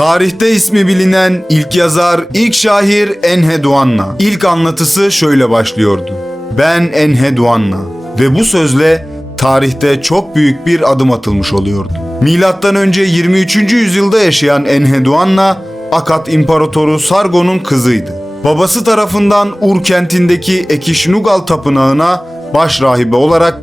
Tarihte ismi bilinen ilk yazar, ilk şair Enheduanna. İlk anlatısı şöyle başlıyordu. Ben Enheduanna ve bu sözle tarihte çok büyük bir adım atılmış oluyordu. Milattan önce 23. yüzyılda yaşayan Enheduanna, Akat İmparatoru Sargon'un kızıydı. Babası tarafından Ur kentindeki Ekişnugal tapınağına baş rahibe olarak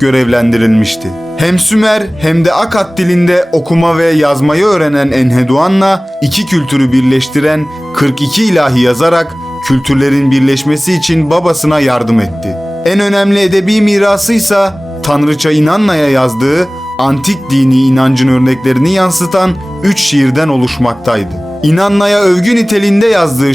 görevlendirilmişti. Hem Sümer hem de Akat dilinde okuma ve yazmayı öğrenen Enheduanna iki kültürü birleştiren 42 ilahi yazarak kültürlerin birleşmesi için babasına yardım etti. En önemli edebi mirası ise Tanrıça İnanna'ya yazdığı antik dini inancın örneklerini yansıtan 3 şiirden oluşmaktaydı. İnanna'ya övgü niteliğinde yazdığı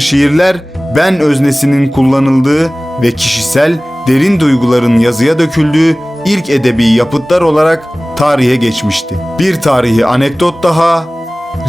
şiirler ben öznesinin kullanıldığı ve kişisel derin duyguların yazıya döküldüğü ilk edebi yapıtlar olarak tarihe geçmişti. Bir tarihi anekdot daha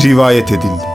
rivayet edildi.